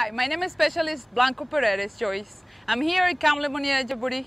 Hi, my name is Specialist Blancoparedes Joyce. I'm here at Camp Lemonnier Djibouti.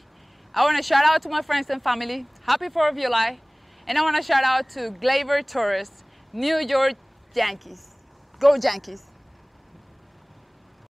I want to shout out to my friends and family. Happy 4th of July. And I want to shout out to Gleyber Torres, New York Yankees. Go Yankees.